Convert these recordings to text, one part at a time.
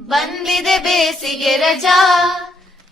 ಬಂದಿದೆ ಬೇಸಿಗೆ ರಜಾ,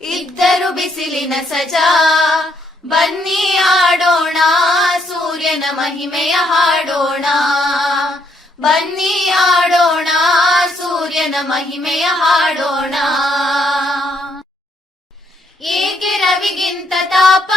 ಇದ್ದರು ಬಿಸಿಲಿನ ಸಜಾ. ಬನ್ನಿ ಆಡೋಣ, ಸೂರ್ಯನ ಮಹಿಮೆಯ ಹಾಡೋಣ. ಬನ್ನಿ ಆಡೋಣ, ಸೂರ್ಯನ ಮಹಿಮೆಯ ಹಾಡೋಣ. ಏಕೆ ರವಿಗಿಂತ ತಾಪ,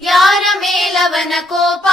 ಯಾರ ಮೇಲವನ ಕೋಪ?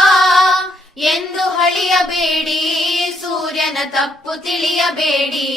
ಎಂದು ಹಳಿಯಬೇಡಿ, ಸೂರ್ಯನ ತಪ್ಪು ತಿಳಿಯಬೇಡಿ.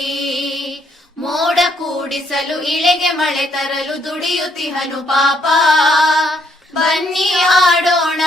ಮೋಡ ಕೂಡಿಸಲು ಇಳೆಗೆ ಮಳೆ ತರಲು ದುಡಿಯುತ್ತಿಹನು ಪಾಪ. ಬನ್ನಿ ಆಡೋಣ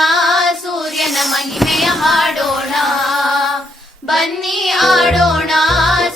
ಸೂರ್ಯನ ಮಹಿಮೆಯ ಹಾಡೋಣ. ಬನ್ನಿ ಆಡೋಣ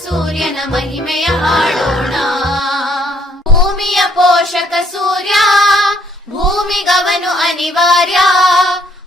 ಸೂರ್ಯನ ಮಹಿಮೆಯ ಹಾಡೋಣ. ಭೂಮಿಯ ಪೋಷಕ ಸೂರ್ಯ, ಭೂಮಿಗವನು ಅನಿವಾರ್ಯ.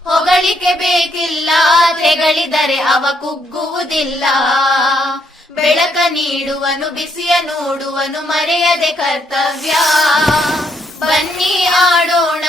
ಹೊಗಳಿಕೆ ಬೇಕಿಲ್ಲ ತೆಗಳಿದರೆ ಅವ ಕುಗ್ಗುವುದಿಲ್ಲ. ಬೆಳಕ ನೀಡುವನು, ಬಿಸಿಯ ನೋಡುವನು, ಮರೆಯದೆ ಕರ್ತವ್ಯ. ಬನ್ನಿ ಆಡೋಣ,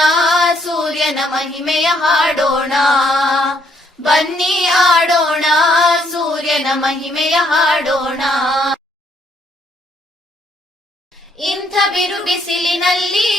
ಸೂರ್ಯನ ಮಹಿಮೆಯ ಹಾಡೋಣ. ಬನ್ನಿ ಆಡೋಣ, ಸೂರ್ಯನ ಮಹಿಮೆಯ ಹಾಡೋಣ. ಇಂಥ ಬಿರು ಬಿಸಿಲಿನಲ್ಲಿ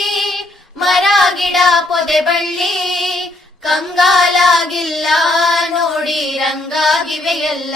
ಮರ, ಗಿಡ ಪೊದೆ ಬಳ್ಳಿ ಕಂಗಾಲಾಗಿಲ್ಲ ನೋಡಿ ಎಲ್ಲ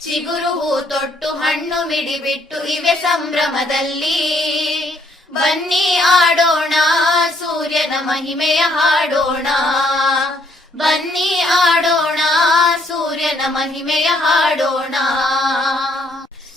ಚಿಗುರು ಹೂ ತೊಟ್ಟು ಹಣ್ಣು ಮಿಡಿಬಿಟ್ಟು ಇವೆ ಸಂಭ್ರಮದಲ್ಲಿ. ಬನ್ನಿ ಆಡೋಣ, ಸೂರ್ಯನ ಮಹಿಮೆಯ ಹಾಡೋಣ. ಬನ್ನಿ ಆಡೋಣ, ಸೂರ್ಯನ ಮಹಿಮೆಯ ಹಾಡೋಣ.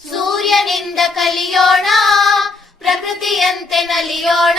ಸೂರ್ಯನಿಂದ ಕಲಿಯೋಣ, ಪ್ರಕೃತಿಯಂತೆ ನಲಿಯೋಣ.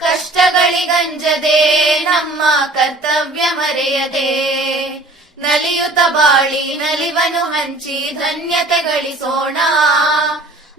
ಕಷ್ಟಗಳಿಗಂಜದೆ ನಮ್ಮ ಕರ್ತವ್ಯ ಮರೆಯದೆ. ನಲಿಯುತ್ತ ಬಾಳಿ ನಲಿವನು ಹಂಚಿ ಧನ್ಯತೆ ಗಳಿಸೋಣ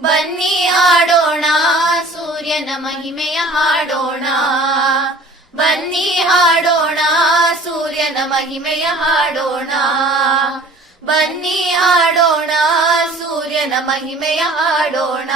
ಬನ್ನಿ ಆಡೋಣ ಸೂರ್ಯನ ಮಹಿಮೆಯ ಹಾಡೋಣ. ಬನ್ನಿ ಹಾಡೋಣ, ಸೂರ್ಯನ ಮಹಿಮೆಯ ಹಾಡೋಣ. ಬನ್ನಿ ಆಡೋಣ ಸೂರ್ಯನ ಮಹಿಮೆಯ ಹಾಡೋಣ.